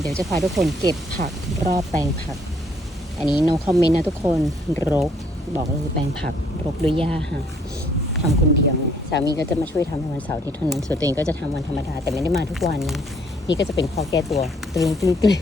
เดี๋ยวจะพาทุกคนเก็บผักรอบแปลงผัก อันนี้ no comment นะทุกคนรก บอกเลยแปลงผักรกด้วยหญ้าค่ะทำคนเดียวสามีก็จะมาช่วยทำในวันเสาร์ที่เท่านั้นส่วนตัวเองก็จะทำวันธรรมดาแต่ไม่ได้มาทุกวันนะนี่ก็จะเป็นข้อแก้ตัวตึงตึงตึง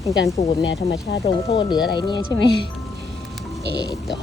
เป็นการปลูกแนวธรรมชาติลงโทษหรืออะไรเนี่ยใช่ไหมเอ๊ะตัว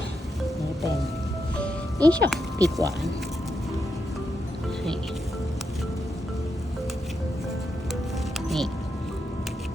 นี่แปลงนี่ชอบปีกหวาน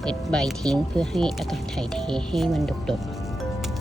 เปิดใบทิ้งเพื่อให้อากาศถ่ายเทให้มันดก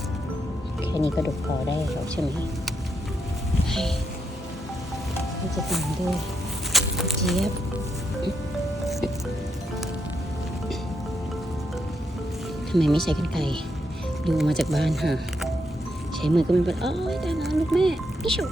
ๆ แค่นี้ก็ดกพอได้แล้วใช่ไหมเฮ้ยมันจะตามด้วยกระเจี๊ยบทำไมไม่ใช้กันไกรดูมาจากบ้านค่ะ ใช้มือก็ไม่เป็นเอ้ยตายแล้วลูกแม่อิชุ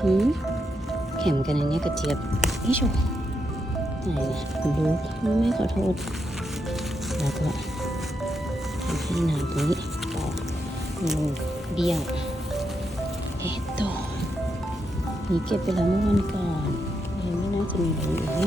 หืมแข็งกันนะเนี่ยกระเจี๊ยบอิชุ ไหนนะดูไม่ขอโทษ แล้วก็ทำให้น้ำตรงนี้ต่ออืมเบี้ยวเอ๊ะต่อนี่เก็บไปแล้วเมื่อวันก่อนยังไม่น่าจะมีใบเหลือ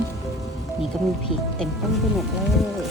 นี่ก็มีผิดเต็มต้นไปหมดเลย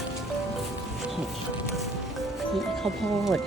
นี่ข้าวโพด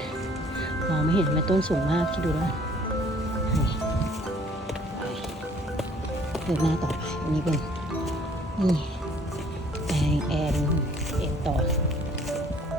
มองไม่เห็นแม่ต้นสูงมากที่ดูแล้วเดินหน้าต่อไปอันนี้เป็นนี่ งแอนเอ็นต่อ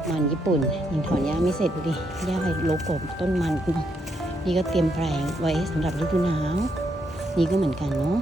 มันญี่ปุ่นยังถอนหญ้าไม่เสร็จดูดิหญ้าโลกบต้นมันเนาะนี่ก็เตรียมแปลงไว้สำหรับฤดูหนาว นี่ก็เหมือนกันเนาะ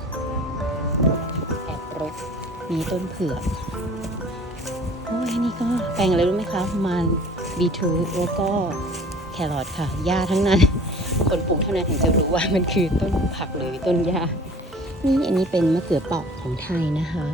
แอบรกมีต้นเผือกโอ้ยนี่ก็แปลงอะไรรู้ไหมคะมันบีทูแล้วก็แครอทค่ะหญ้าทั้งนั้น คนปลูกเท่านั้นถึงจะรู้ว่ามันคือต้นผักหรือต้นหญ้านี่อันนี้เป็นมะเขือเปาะของไทยนะคะ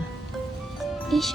อิโช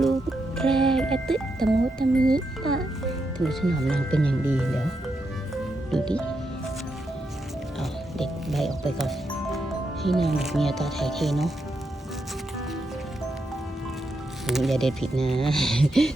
ลูกแรกอะตึตะมุตะมิตะทนุถนอมนางเป็นอย่างดีเดี๋ยว ดูดิ เอาเด็กใบออกไปก่อน ให้นางแบบมีอากาศถ่ายเทเนาะอย่าเด็ดผิดนะ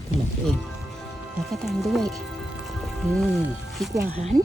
ทำแบบตัวเอง แล้วก็ตามด้วยนี่พริกหวาน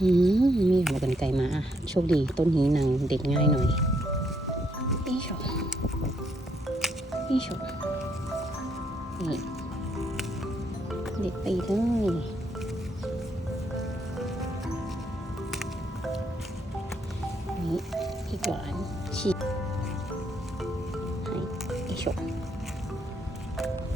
อืมมีหัวกันไกลมา โชคดีต้นนี้นางเด็ดง่ายหน่อย นี่ชมนี่เด็ดไปเลยนี่พริกหวานฉีกให้นี่ชม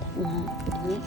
ถัดมาตรงนี้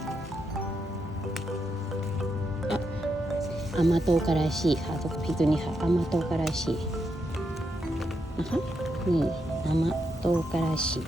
อามาโตการาชิ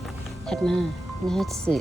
ค่ะตัวพริกตัวนี้ค่ะอามาโตการาชินะคะนี่อาสึ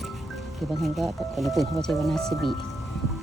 หรือบางคนก็คนญี่ปุ่นเขาก็จะเรียกว่านาสึบิ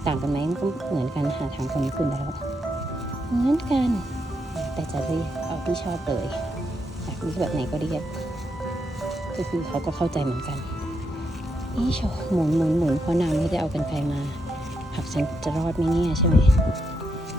ต่างกันไหมก็เหมือนกันค่ะทางคนญี่ปุ่นแล้วเหมือนกัน แต่จะเรียกเอาที่ชอบเลยอยากเรียกแบบไหนก็เรียกก็คือเขาก็เข้าใจเหมือนกันนี่โชหมุนหมุนหมุนเพราะนางไม่ได้เอากันไกลมาผักฉันจะรอดไหมเนี่ยใช่ไหม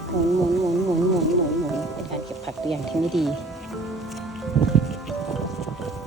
หมุนหมุนหมุนหมุนหมุนหมุนหมุนเป็นการเก็บผักตัวอย่างที่ไม่ดี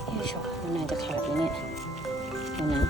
อ้ยชอบนน่าจะขาดแล้วเนี่ยเดี๋ย นะ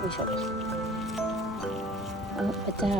อุ้ยชอบโอ้พระเจ้า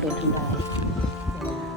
โดนทำลายเดี๋ยวนะ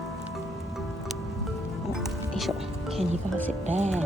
โอ้ไอชอบแค่นี้ก็เสร็จแล้ว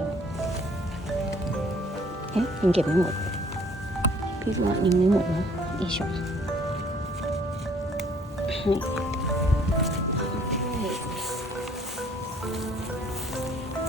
เอ๊ะยังเก็บไม่หมด พี่ว่ายังไม่หมดนะไอ้ชอบให้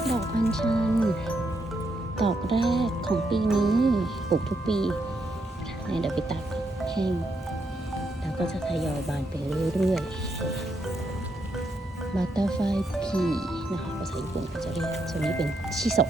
ดอกอัญชัน ดอกแรกของปีนี้ปลูกทุกปีเนี่ยเดี๋ยวไปตักแห้ง แล้วก็จะทยอยบานไปเรื่อยๆบัตเตอร์ไฟพีนะคะภาษาญี่ปุ่นก็จะเรียกส่วนนี้เป็นชิโซะ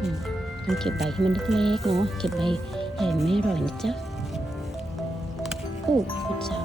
อืมต้องเก็บใบให้มันเล็กๆเนาะเก็บใบใหญ่ไม่อร่อยนะจ๊ะโอ้พระเจ้า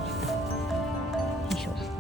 ให้ชมอีก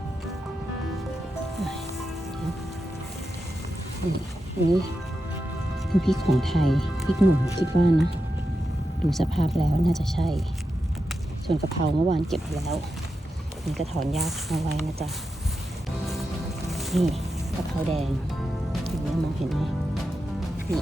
นี่อันนี้ พริกของไทยพริกหนุ่มคิดว่านะ ดูสภาพแล้วน่าจะใช่ ส่วนกะเพราเมื่อวานเก็บแล้วนี่ก็ถอนยากเอาไว้นะจ๊ะนี่กะเพราแดงอย่างนี้มองเห็นไหมนี่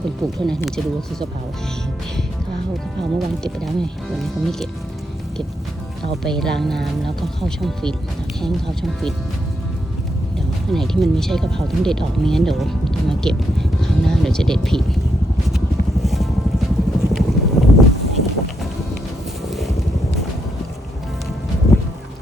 คนปลูกเท่านั้นถึงจะรู้ว่าคือกะเพราข้าวกะเพราเมื่อวานเก็บไปแล้วไงวันนี้เขาไม่เก็บ เก็บเอาไปล้างน้ำแล้วก็เข้าช่องฟิตตากแห้งเข้าช่องฟิต อันไหนที่มันไม่ใช่กะเพราต้องเด็ดออกไม่งั้นเดี๋ยวจะมาเก็บครั้งจะเด็ดผิด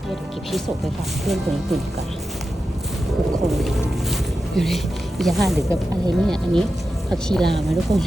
เดี๋ยวเก็บชิโซะไปฝากเพื่อนคนญี่นดีกว่อนทุกคนอยู่ในยาหรือกับอะไรเนี่ยอันนี้ผักชีลามาทุกคน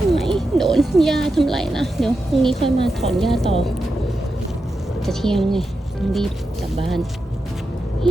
ทำไมโดนยาทำไรนะเดี๋ยวพรุ่งนี้ค่อยมาถอนยาต่อ จะเที่ยงไงต้องรีบกลับบ้านเ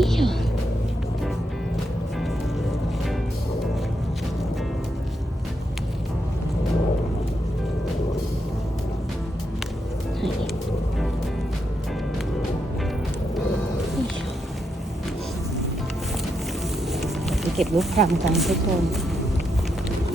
เก็บลูกพรำกันทุกคน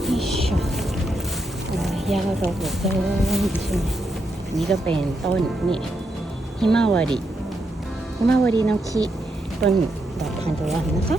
เฮียโอ้ยาเราเหลือเกินใช่ไหมนนี้ก็เป็นต้นนี่ฮิมาวาริฮิมาวาริโนคิต้นดอกทานตะวันนะคะ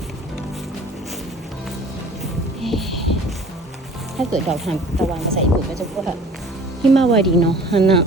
เอ๊ะถ้าเกิดดอกทานตะวันภาษาญี่ปุ่นก็จะพูดว่าฮิมาวาริโนฮานะ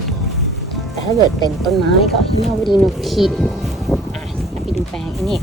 แต่ถ้าเกิดเป็นต้นไม้ก็ฮิมาวาริโนคิอะไปดูแปลงอันนี้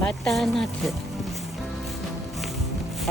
บัตตานาเถ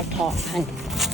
ฟักทองพัน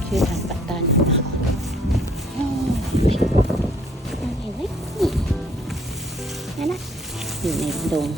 ชื่อพันธุ์บัตตานานะคะโอ้ยเห็นไหมนี่นะอยู่ในดง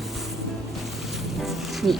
นี่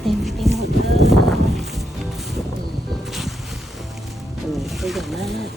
เต็มไปหมดเลยโอ้ตัวใหญ่มาก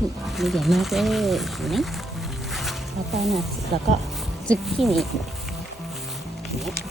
นี่ตัวใหญ่มากเลยเห็นไหมแล้วก็นะแล้วก็ซึกที่นี่เห็นไหม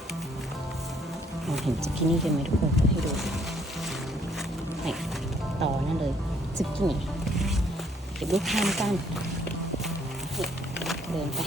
มองเห็นซึกที่นี่กันไหมทุกคนให้ดูให้ต่อนั่นเลยซึกที่นี่เก็บลูกทานกันนี่เดินไป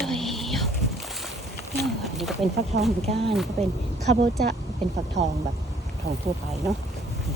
ย่อยย่อยอันนี้ก็เป็นฟักทองเหมือนกันก็เป็นคาโบจะเป็นฟักทองแบบทองทั่วไปเนาะ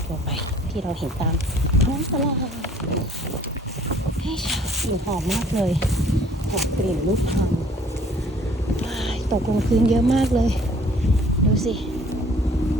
ทั่วไปที่เราเห็นตามท้องตลาดเฮ้ยกลิ่นหอมมากเลยหอมกลิ่นลูกทานว้ายตกลงพื้นเยอะมากเลย ดูสิ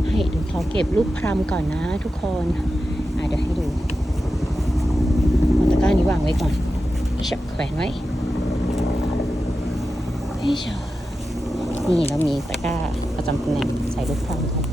ให้เดี๋ยวขอเก็บลูกพรมก่อนนะทุกคนอะเดี๋ยวให้ดูเอาตะกร้านี้วางไว้ก่อนอีฉับแขวนไว้อีฉับนี่เรามีตะกร้าประจำตำแหน่งใส่ลูกพรำกัน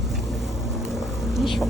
อีฉับ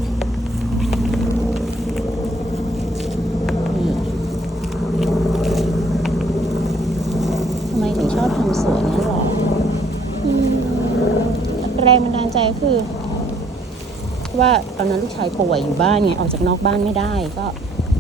ว่าตอนนั้นลูกชายป่วยอยู่บ้านไงออกจากนอกบ้านไม่ได้ ก็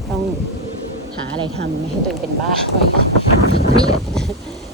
ต้องหาอะไรทำไม่ให้ตัวเองเป็นบ้าไว้นี่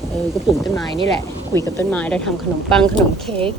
เออก็ปลูกต้นไม้นี่แหละ คุยกับต้นไม้ได้ทำขนมปังขนมเค้ก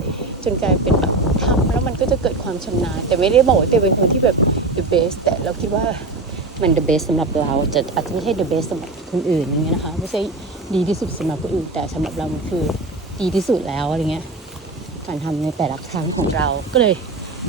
จนกลายเป็นแบบทำแล้วมันก็จะเกิดความชำนาญแต่ไม่ได้บอกว่าเตเป็นคนที่แบบ the best แต่เราคิดว่ามัน the best สำหรับเราจะอาจจะไม่ใช่ the best สำหรับคนอื่นอย่างเงี้ยนะคะไม่ใช่ดีที่สุดสำหรับคนอื่นแต่สำหรับเรามันคือดีที่สุดแล้วอะไรเงี้ยการทำในแต่ละครั้งของเราก็เลย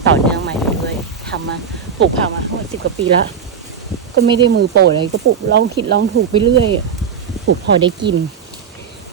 ต่อเนื่องมาเรื่อยๆทำมาปลูกผักมาทั้งหมดสิบกว่าปีแล้ว ก็ไม่ได้มือโปรเลยก็ปลูกลองผิดลองถูกไปเรื่อยปลูกพอได้กิน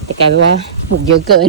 แต่กลายเป็นว่าปลูกเยอะเกิน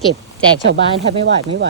เก็บแจกชาวบ้านถ้าไม่ไหวไม่ไหว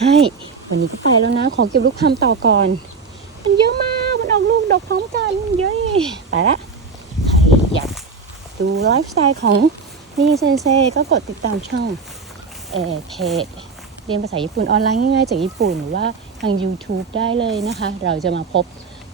ให้วันนี้ก็ไปแล้วนะ ขอเก็บลูกพามต่อก่อน มันเยอะมากมันออกลูกดอกพร้อมกันเยอะไปละใครอยากดูไลฟ์สไตล์ของนี่เซนเซก็กดติดตามช่องเออเพจ เรียนภาษาญี่ปุ่นออนไลน์ง่ายๆ จากญี่ปุ่นหรือว่าทาง YouTube ได้เลยนะคะ เราจะมาพบ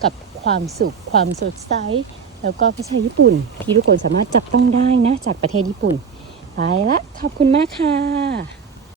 กับความสุขความสดใส แล้วก็ภาษาญี่ปุ่น ที่ทุกคนสามารถจับต้องได้นะจากประเทศญี่ปุ่น ไปละ ขอบคุณมากค่ะ